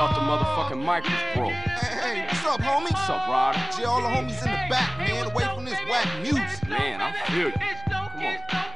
Thought the motherfucking mic was broke. Hey, hey, what's up, homie? What's up, Ryder? Gee, all the homies in the back, man, away from this whack music. Man, I feel you. Come on.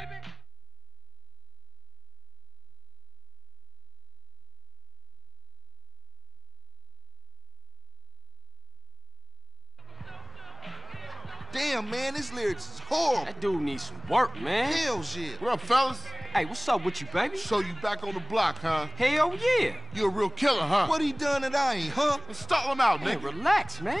Damn, man, this lyrics is horrible. That dude needs some work, man. Hell yeah. What up, fellas? Hey, what's up with you, baby? So you back on the block, huh? Hell yeah. You a real killer, huh? What he done that I ain't, huh? Stall him out, Man, nigga. relax, man.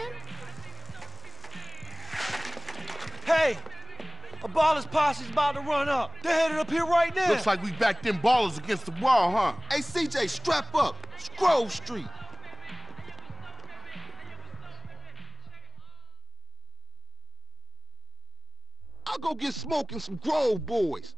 Hey, a baller's posse's about to run up. They're headed up here right now. Looks like we backed them Ballas against the wall, huh? Hey, CJ, strap up. Scroll Street. I'll go get smoking some Grove boys.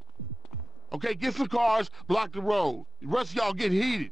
Okay, get some cars, block the road. The rest of y'all get heated.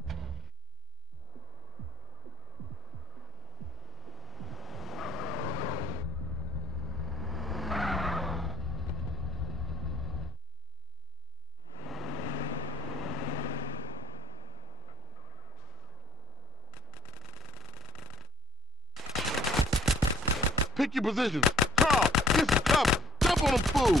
Pick your positions. Carl, get some cover. Jump on them fools.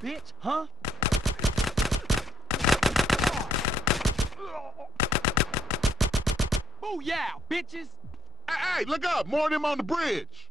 Bitch, huh? Oh, Booyah, bitches. Hey, hey, look up. More of them on the bridge.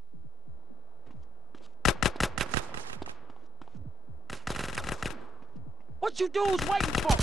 What you dudes waiting for?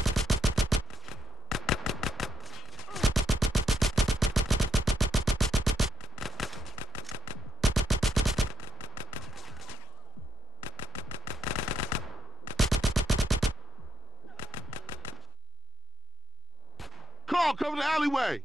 Carl, cover the alleyway.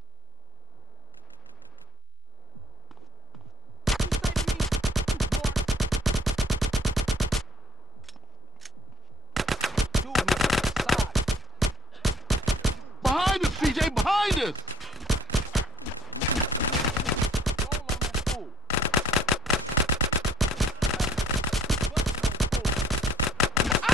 CJ, behind us.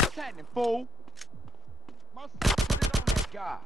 What's happening, fool? My son put it on that guy.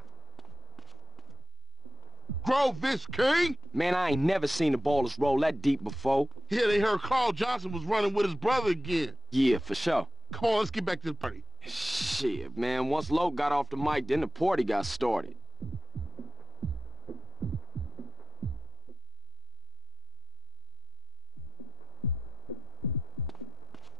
Grove this king. Man, I ain't never seen the Ballas roll that deep before. Yeah, they heard Carl Johnson was running with his brother again. Yeah, for sure. Come on, let's get back to the party. Shit, man, once Loc got off the mic, then the party got started.